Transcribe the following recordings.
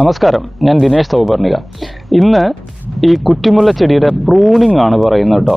നമസ്കാരം ഞാൻ ദിനേശ് സൗപർണിക. ഇന്ന് ഈ കുറ്റിമുല്ല ചെടിയുടെ പ്രൂണിംഗ് ആണ് പറയുന്നത് കേട്ടോ.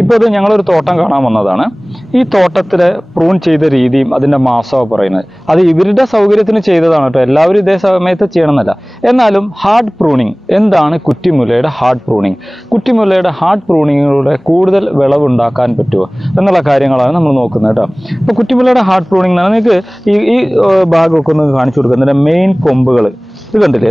ഇപ്പോൾ ഇത് ഞങ്ങളൊരു തോട്ടം കാണാൻ വന്നതാണ്. ഈ തോട്ടത്തിൽ പ്രൂൺ ചെയ്ത രീതിയും അതിന്റെ മാസമാണ് പറയുന്നത്. അത് ഇവരുടെ സൗകര്യത്തിന് ചെയ്തതാണ് കേട്ടോ. എല്ലാവരും ഇതേ സമയത്ത് ചെയ്യണമെന്നല്ല. എന്നാലും ഹാർഡ് പ്രൂണിങ് എന്താണ് കുറ്റിമുലയുടെ ഹാർഡ് പ്രൂണിങ് കുറ്റിമുലയുടെ ഹാർഡ് പ്രൂണിങ്ങിലൂടെ കൂടുതൽ വിളവുണ്ടാക്കാൻ പറ്റുമോ? എന്നുള്ള കാര്യങ്ങളാണ് നമ്മൾ നോക്കുന്നത് കേട്ടോ. ഇപ്പോൾ കുറ്റിമുലയുടെ ഹാർഡ് പ്രൂണിങ് എന്നാണ് നിങ്ങൾക്ക് ഈ ഈ ഭാഗമൊക്കെ ഒന്ന് കാണിച്ചു കൊടുക്കുക ഇതിന്റെ മെയിൻ കൊമ്പുകൾ. ഇത് കണ്ടില്ലേ?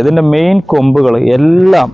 ഇതിന്റെ മെയിൻ കൊമ്പുകൾ എല്ലാം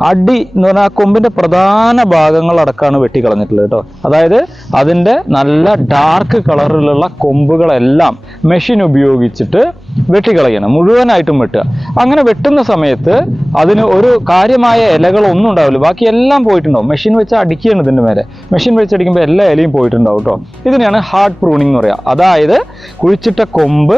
അടി എന്ന് പറഞ്ഞാൽ ആ കൊമ്പിന്റെ പ്രധാന ഭാഗങ്ങൾ അടക്കമാണ് വെട്ടിക്കളഞ്ഞിട്ടുള്ളത് കേട്ടോ. അതായത് അതിന്റെ നല്ല ഡാർക്ക് കളറിലുള്ള കൊമ്പുകളെല്ലാം മെഷീൻ ഉപയോഗിച്ചിട്ട് വെട്ടിക്കളയണം മുഴുവനായിട്ടും വെട്ടുക. അങ്ങനെ വെട്ടുന്ന സമയത്ത് അതിന് ഒരു കാര്യമായ ഇലകളൊന്നും ഉണ്ടാവില്ല. ബാക്കി എല്ലാം പോയിട്ടുണ്ടാവും. മെഷീൻ വെച്ച് അടിക്കുകയാണ് ഇതിന്റെ മേലെ. മെഷീൻ വെച്ച് അടിക്കുമ്പോൾ എല്ലാ ഇലയും പോയിട്ടുണ്ടാവും കേട്ടോ. ഇതിനെയാണ് ഹാർഡ് പ്രൂണിംഗ് എന്ന് പറയുക അതായത് കുഴിച്ചിട്ട കൊമ്പ്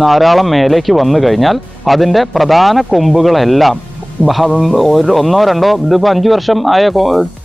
ധാരാളം മേലേക്ക് വന്നു കഴിഞ്ഞാൽ അതിന്റെ പ്രധാന കൊമ്പുകളെല്ലാം ഒന്നോ രണ്ടോ ഇതിപ്പോൾ അഞ്ച് വർഷം ആയ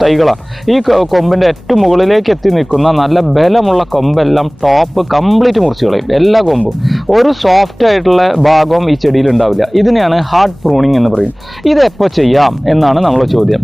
തൈകളാണ് ഈ കൊമ്പിന്റെ ഏറ്റവും മുകളിലേക്ക് എത്തി നിൽക്കുന്ന നല്ല ബലമുള്ള കൊമ്പെല്ലാം ടോപ്പ് കംപ്ലീറ്റ് മുറിച്ച് കളയും എല്ലാ കൊമ്പും. ഒരു സോഫ്റ്റ് ആയിട്ടുള്ള ഭാഗവും ഈ ചെടിയിൽ ഉണ്ടാവില്ല. ഇതിനെയാണ് ഹാർഡ് പ്രൂണിങ് എന്ന് പറയും ഇതെപ്പോൾ ചെയ്യാം എന്നാണ് നമ്മളെ ചോദ്യം.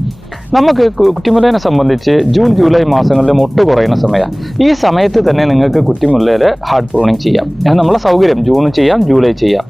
നമുക്ക് കുറ്റിമുല്ലേനെ സംബന്ധിച്ച് ജൂൺ ജൂലൈ മാസങ്ങളിൽ മുട്ട് കുറയുന്ന സമയമാണ്. ഈ സമയത്ത് തന്നെ നിങ്ങൾക്ക് കുറ്റിമുല്ലയിൽ ഹാർഡ് പ്രൂണിങ് ചെയ്യാം. അത് നമ്മളെ സൗകര്യം. ജൂൺ ചെയ്യാം ജൂലൈ ചെയ്യാം.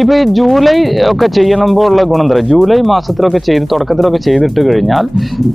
ഇപ്പോൾ ഈ ജൂലൈ ഒക്കെ ചെയ്യണമ്പോൾ ഉള്ള ഗുണം എന്താ? ജൂലൈ മാസത്തിലൊക്കെ ചെയ്ത് തുടക്കത്തിലൊക്കെ ചെയ്തിട്ട് കഴിഞ്ഞാൽ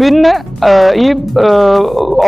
പിന്നെ ഈ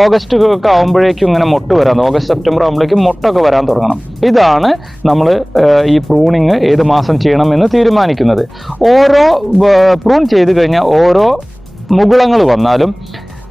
ഓഗസ്റ്റ് ഒക്കെ ആകുമ്പോഴേക്കും ഇങ്ങനെ മൊട്ട് വരാൻ ഓഗസ്റ്റ് സെപ്റ്റംബർ ആകുമ്പോഴേക്കും മുട്ടൊക്കെ വരാൻ തുടങ്ങണം. ഇതാണ് നമ്മൾ ഈ പ്രൂണിങ് ഏത് മാസം ചെയ്യണം എന്ന് തീരുമാനിക്കുന്നത്. ഓരോ പ്രൂൺ ചെയ്ത് കഴിഞ്ഞാൽ ഓരോ മുകുളങ്ങൾ വന്നാലും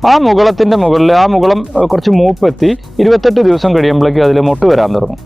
ആ മുകുളത്തിന്റെ മുകളിൽ ആ മുകുളം കുറച്ച് മൂപ്പെത്തി ഇരുപത്തെട്ട് ദിവസം കഴിയുമ്പോഴേക്കും അതിൽ മൊട്ട് വരാൻ തുടങ്ങും.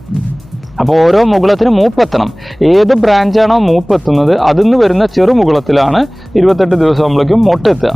അപ്പോൾ ഓരോ മുകുളത്തിന് മൂപ്പെത്തണം. ഏത് ബ്രാഞ്ചാണോ മൂപ്പെത്തുന്നത് അതിൽ നിന്ന് വരുന്ന ചെറു മുകുളത്തിലാണ് ഇരുപത്തെട്ട് ദിവസം മുട്ട മൊട്ടെത്തുക.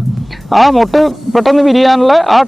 ആ മൊട്ട് പെട്ടെന്ന് വിരിയാനുള്ള ആ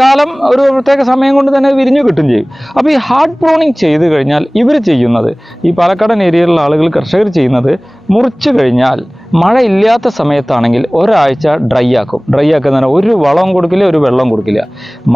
കാലം ഒരു പ്രത്യേക സമയം കൊണ്ട് തന്നെ വിരിഞ്ഞു കിട്ടും ചെയ്യും. അപ്പോൾ ഈ ഹാർഡ് പ്രോണിങ് ചെയ്ത് കഴിഞ്ഞാൽ ഇവർ ചെയ്യുന്നത് ഈ പാലക്കാടൻ ഏരിയയിലുള്ള ആളുകൾ കർഷകർ ചെയ്യുന്നത് മുറിച്ചു കഴിഞ്ഞാൽ മഴ ഇല്ലാത്ത സമയത്താണെങ്കിൽ ഒരാഴ്ച ഡ്രൈ ആക്കും. ഡ്രൈ ആക്കുന്നതിന് ഒരു വളവും കൊടുക്കില്ല ഒരു വെള്ളം കൊടുക്കില്ല.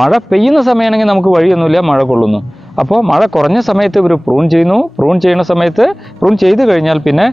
മഴ പെയ്യുന്ന സമയമാണെങ്കിൽ നമുക്ക് വഴിയൊന്നുമില്ല മഴ കൊള്ളുന്നു. അപ്പോൾ മഴ കുറഞ്ഞ സമയത്ത് ഇവർ പ്രൂൺ ചെയ്യുന്നു. പ്രൂൺ ചെയ്യുന്ന സമയത്ത് പ്രൂൺ ചെയ്ത് കഴിഞ്ഞാൽ പിന്നെ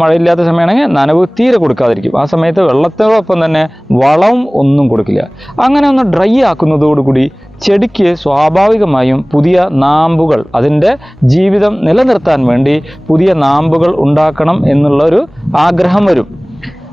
മഴയില്ലാത്ത സമയമാണെങ്കിൽ നനവ് തീരെ കൊടുക്കാതിരിക്കും. ആ സമയത്ത് വെള്ളത്തോടൊപ്പം തന്നെ വളവും ഒന്നും കൊടുക്കില്ല. അങ്ങനെ ഒന്ന് ഡ്രൈ ആക്കുന്നതോടുകൂടി ചെടിക്ക് സ്വാഭാവികമായും പുതിയ നാമ്പുകൾ അതിന്റെ ജീവിതം നിലനിർത്താൻ വേണ്ടി പുതിയ നാമ്പുകൾ ഉണ്ടാക്കണം എന്നുള്ള ഒരു ആഗ്രഹം വരും.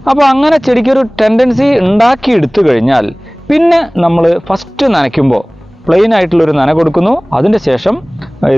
അപ്പോൾ അങ്ങനെ ചെടിക്കൊരു ടെൻഡൻസി ഉണ്ടാക്കിയെടുത്തു കഴിഞ്ഞാൽ പിന്നെ നമ്മൾ ഫസ്റ്റ് നനയ്ക്കുമ്പോൾ പ്ലെയിൻ ആയിട്ടുള്ളൊരു നന കൊടുക്കുന്നു. അതിന്റെ ശേഷം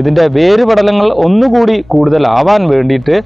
ഇതിന്റെ വേരുപടലങ്ങൾ ഒന്നുകൂടി കൂടുതൽ ആവാൻ വേണ്ടിയിട്ട്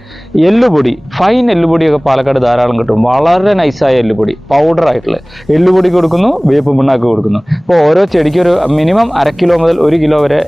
എല്ലുപൊടി ഫൈൻ എല്ലുപൊടിയൊക്കെ പാലക്കാട് ധാരാളം കിട്ടും. വളരെ നൈസായ എല്ലുപൊടി പൗഡർ ആയിട്ടുള്ള എല്ലുപൊടി കൊടുക്കുന്നു വേപ്പ് പിണ്ണാക്ക് കൊടുക്കുന്നു. ഇപ്പോൾ ഓരോ ചെടിക്ക് ഒരു മിനിമം അര കിലോ മുതൽ ഒരു കിലോ വരെ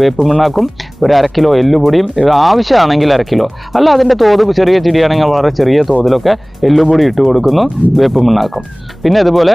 വേപ്പ് പിണ്ണാക്കും ഒരു അര കിലോ എല്ലുപൊടിയും ആവശ്യമാണെങ്കിൽ അര കിലോ അല്ല അതിന്റെ തോത് ചെറിയ ചെടിയാണെങ്കിൽ വളരെ ചെറിയ തോതിലൊക്കെ എല്ലുപൊടി ഇട്ട് കൊടുക്കുന്നു വേപ്പ് പിണ്ണാക്കും പിന്നെ അതുപോലെ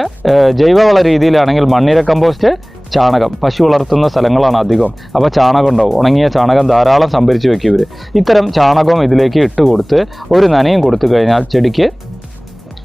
ജൈവവള രീതിയിലാണെങ്കിൽ മണ്ണിര കമ്പോസ്റ്റ് ചാണകം. പശു വളർത്തുന്ന സ്ഥലങ്ങളാണ് അധികം. അപ്പോൾ ചാണകം ഉണ്ടാവും. ഉണങ്ങിയ ചാണകം ധാരാളം സംഭരിച്ചു വെക്കും ഇവർ ഇത്തരം ചാണകം ഇതിലേക്ക് ഇട്ട് കൊടുത്ത് ഒരു നനയും കൊടുത്തു കഴിഞ്ഞാൽ ചെടിക്ക്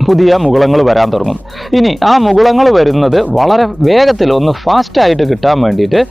പുതിയ മുകുളങ്ങൾ വരാൻ തുടങ്ങും. ഇനി ആ മുകുളങ്ങൾ വരുന്നത് വളരെ വേഗത്തിൽ ഒന്ന് ഫാസ്റ്റായിട്ട് കിട്ടാൻ വേണ്ടിയിട്ട്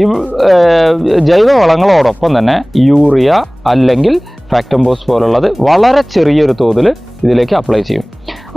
ഈ ജൈവ ജൈവവളങ്ങളോടൊപ്പം തന്നെ യൂറിയ അല്ലെങ്കിൽ ഫാക്ടംബോസ് പോലുള്ളത് വളരെ ചെറിയൊരു തോതിൽ ഇതിലേക്ക് അപ്ലൈ ചെയ്യും.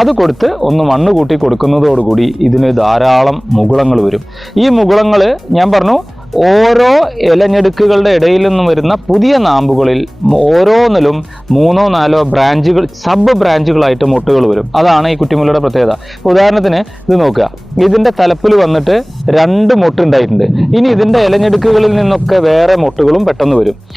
അത് കൊടുത്ത് ഒന്ന് മണ്ണ് കൂട്ടി കൊടുക്കുന്നതോടുകൂടി ഇതിന് ധാരാളം മുകുളങ്ങൾ വരും. ഈ മുകുളങ്ങൾ ഞാൻ പറഞ്ഞു ഓരോ ഇലഞ്ഞെടുക്കുകളുടെ ഇടയിൽ നിന്നും വരുന്ന പുതിയ നാമ്പുകളിൽ ഓരോന്നിലും മൂന്നോ നാലോ ബ്രാഞ്ചുകൾ സബ് ബ്രാഞ്ചുകളായിട്ട് മുട്ടുകൾ വരും. അതാണ് ഈ കുറ്റിമുല്ലയുടെ പ്രത്യേകത. ഉദാഹരണത്തിന് ഇത് നോക്കുക. ഇതിന്റെ തലപ്പിൽ വന്നിട്ട് രണ്ട് മുട്ടുണ്ടായിട്ടുണ്ട്. ഇനി ഇതിന്റെ ഇലഞ്ഞെടുക്കുകളിൽ നിന്നൊക്കെ വേറെ മുട്ടുകളും പെട്ടെന്ന് വരും.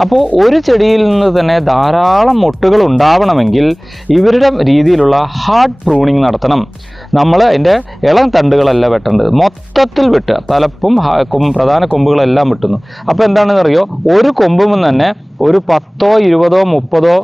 അപ്പോൾ ഒരു ചെടിയിൽ നിന്ന് തന്നെ ധാരാളം മുട്ടുകൾ ഉണ്ടാവണമെങ്കിൽ ഇവരുടെ രീതിയിലുള്ള ഹാർഡ് പ്രൂണിങ് നടത്തണം. നമ്മൾ അതിന്റെ ഇളം തണ്ടുകളല്ല വെട്ടേണ്ടത്. മൊത്തത്തിൽ വെട്ടുക. തലപ്പും പ്രധാന കൊമ്പ് കൊമ്പുകളെല്ലാം വെട്ടുന്നു. അപ്പോൾ എന്താണെന്ന് അറിയോ ഒരു കൊമ്പും തന്നെ ഒരു പത്തോ ഇരുപതോ മുപ്പതോ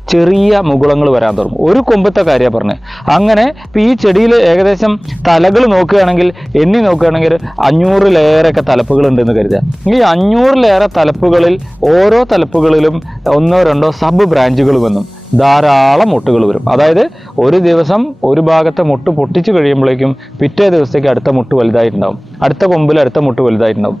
ചെറിയ മുകുളങ്ങൾ വരാൻ തുടങ്ങും. ഒരു കൊമ്പത്തെ കാര്യമാണ് പറഞ്ഞത് അങ്ങനെ ഇപ്പം ഈ ചെടിയിൽ ഏകദേശം തലകൾ നോക്കുകയാണെങ്കിൽ എണ്ണി നോക്കുകയാണെങ്കിൽ അഞ്ഞൂറിലേറെയൊക്കെ തലപ്പുകൾ ഉണ്ടെന്ന് കരുതുക. ഈ അഞ്ഞൂറിലേറെ തലപ്പുകളിൽ ഓരോ തലപ്പുകളിലും ഒന്നോ രണ്ടോ സബ് ബ്രാഞ്ചുകൾ വന്നും. ധാരാളം മുട്ടുകൾ വരും. അതായത് ഒരു ദിവസം ഒരു ഭാഗത്തെ മുട്ട് പൊട്ടിച്ചു കഴിയുമ്പോഴേക്കും പിറ്റേ ദിവസത്തേക്ക് അടുത്ത മുട്ട് വലുതായിട്ടുണ്ടാവും. അടുത്ത കൊമ്പിൽ അടുത്ത മുട്ട് വലുതായിട്ടുണ്ടാവും.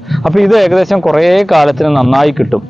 അപ്പോൾ ഇത് ഏകദേശം കുറേ കാലത്തിന് നന്നായി കിട്ടും.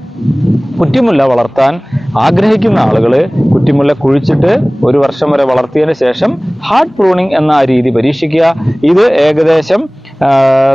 കുറ്റിമുല്ല വളർത്താൻ ആഗ്രഹിക്കുന്ന ആളുകൾ കുറ്റിമുല്ല കുഴിച്ചിട്ട് ഒരു വർഷം വരെ വളർത്തിയതിന് ശേഷം ഹാർഡ് പ്രൂണിങ് എന്ന രീതി പരീക്ഷിക്കുക. ഇത് ഏകദേശം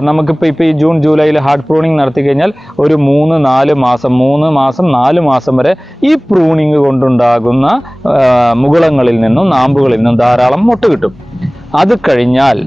നമുക്കിപ്പോൾ ഇപ്പോൾ ഈ ജൂൺ ജൂലൈയിൽ ഹാർഡ് പ്രൂണിങ് നടത്തി കഴിഞ്ഞാൽ ഒരു മൂന്ന് നാല് മാസം മൂന്ന് മാസം നാല് മാസം വരെ ഈ പ്രൂണിങ് കൊണ്ടുണ്ടാകുന്ന മുകളങ്ങളിൽ നിന്നും നാമ്പുകളിൽ നിന്നും ധാരാളം മുട്ട കിട്ടും. അത് കഴിഞ്ഞാൽ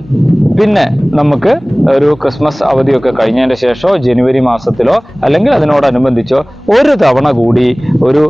പിന്നെ നമുക്ക് ഒരു ക്രിസ്മസ് അവധിയൊക്കെ കഴിഞ്ഞതിന് ശേഷമോ ജനുവരി മാസത്തിലോ അല്ലെങ്കിൽ അതിനോടനുബന്ധിച്ചോ ഒരു തവണ കൂടി ഒരു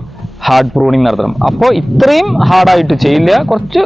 ഹാർഡ് പ്രൂണിങ് നടത്തണം. അപ്പോൾ ഇത്രയും ഹാർഡായിട്ട് ചെയ്യില്ല. കുറച്ച്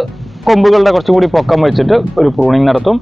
കൊമ്പുകളുടെ കുറച്ചും കൂടി പൊക്കം വെച്ചിട്ട് ഒരു പ്രൂണിങ് നടത്തും.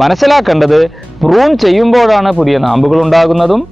മനസ്സിലാക്കേണ്ടത് പ്രൂൺ ചെയ്യുമ്പോഴാണ് പുതിയ നാമ്പുകൾ ഉണ്ടാകുന്നതും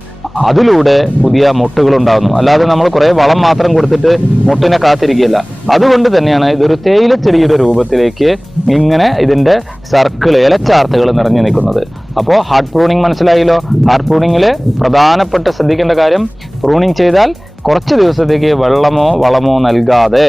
അതിലൂടെ പുതിയ മുട്ടുകൾ ഉണ്ടാകുന്നു അല്ലാതെ നമ്മൾ കുറെ വളം മാത്രം കൊടുത്തിട്ട് മുട്ടിനെ കാത്തിരിക്കുകയില്ല. അതുകൊണ്ട് തന്നെയാണ് ഇതൊരു തേയിലച്ചെടിയുടെ രൂപത്തിലേക്ക് ഇങ്ങനെ ഇതിന്റെ സർക്കിൾ ഇലച്ചാർത്തുകൾ നിറഞ്ഞു നിൽക്കുന്നത്. അപ്പോൾ ഹാർഡ് പ്രൂണിങ് മനസ്സിലായല്ലോ? ഹാർഡ് പ്രൂണിങ്ങിൽ പ്രധാനപ്പെട്ട ശ്രദ്ധിക്കേണ്ട കാര്യം പ്രൂണിങ് ചെയ്താൽ കുറച്ച് ദിവസത്തേക്ക് വെള്ളമോ വളമോ നൽകാതെ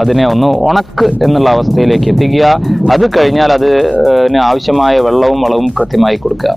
അതിനെ ഒന്ന് ഉണക്ക് എന്നുള്ള അവസ്ഥയിലേക്ക് എത്തിക്കുക. അത് കഴിഞ്ഞാൽ അത് അതിന് ആവശ്യമായ വെള്ളവും വളവും കൃത്യമായി കൊടുക്കുക.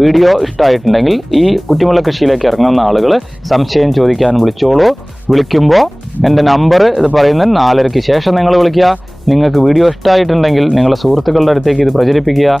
വീഡിയോ ഇഷ്ടമായിട്ടുണ്ടെങ്കിൽ ഈ കുറ്റിമുള്ള കൃഷിയിലേക്ക് ഇറങ്ങുന്ന ആളുകൾ സംശയം ചോദിക്കാൻ വിളിച്ചോളൂ. വിളിക്കുമ്പോൾ എന്റെ നമ്പർ ഇത് പറയുന്നത് നാലരയ്ക്ക് ശേഷം നിങ്ങൾ വിളിക്കുക. നിങ്ങൾക്ക് വീഡിയോ ഇഷ്ടമായിട്ടുണ്ടെങ്കിൽ നിങ്ങളുടെ സുഹൃത്തുക്കളുടെ അടുത്തേക്ക് ഇത് പ്രചരിപ്പിക്കുക.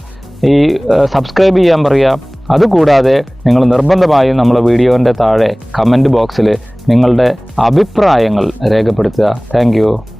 ഈ സബ്സ്ക്രൈബ് ചെയ്യാൻ പറയുക. അതുകൂടാതെ നിങ്ങൾ നിർബന്ധമായും നമ്മളെ വീഡിയോന്റെ താഴെ കമന്റ് ബോക്സിൽ നിങ്ങളുടെ അഭിപ്രായങ്ങൾ രേഖപ്പെടുത്തുക. താങ്ക്